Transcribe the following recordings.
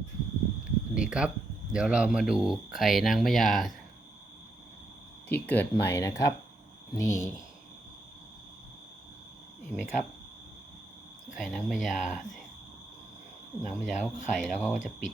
สวัสดีครับ เดี๋ยวเรามาดูไข่นางพญาที่เกิดใหม่นะครับ นี่เห็นไหมครับ ไข่นางพญานางพญาเขาไข่แล้วเขาก็จะปิด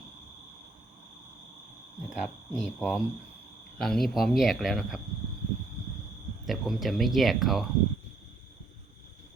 นะครับ นี่พร้อมรังนี้พร้อมแยกแล้วนะครับ แต่ผมจะไม่แยกเขา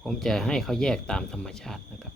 ผมจะให้เขาแยกตามธรรมชาตินะครับ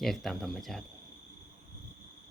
แยกตามธรรมชาติ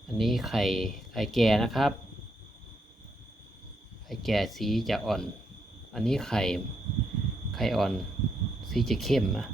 อันนี้ไข่ไข่แก่นะครับ ไข่แก่สีจะอ่อน อันนี้ไข่ไข่อ่อนสีจะเข้มอะ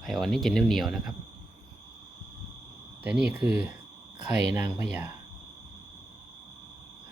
ไข่อ่อนนี่จะเหนียวเหนียวๆนะครับ แต่นี่คือไข่นางพญา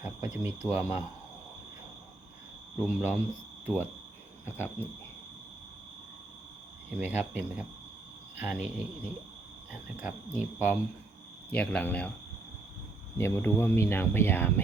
ครับก็จะมีตัวมารุมล้อมตรวจนะครับนี่เห็นไหมครับเห็นไหมครับอันนี้นี่ นี่นะครับ นี่พร้อมแยกหลังแล้ว เดี๋ยวมาดูว่ามีนางพญาไหม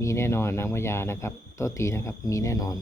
มีแน่นอนนางพญานะครับโทษทีนะครับ มีแน่นอน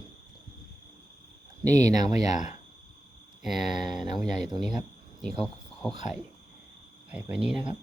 นี่นางพญาแออนางพญาอยู่ตรงนี้ครับ นี่เขาเขาไข่ ไข่ไปนี้นะครับ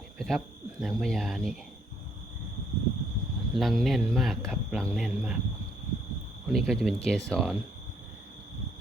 เห็นไหมครับนางพญานี่รังแน่นมากครับรังแน่นมากพวกนี้ก็จะเป็นเกสร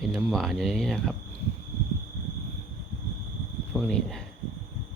เป็นน้ำหวานอยู่ในนี้นะครับ พวกนี้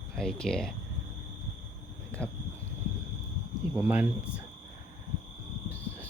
ไข่แก่นะครับอีกประมาณ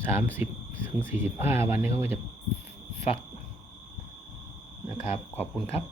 สามสิบถึงสี่สิบห้าวันนี้เขาก็จะฟักนะครับ ขอบคุณครับ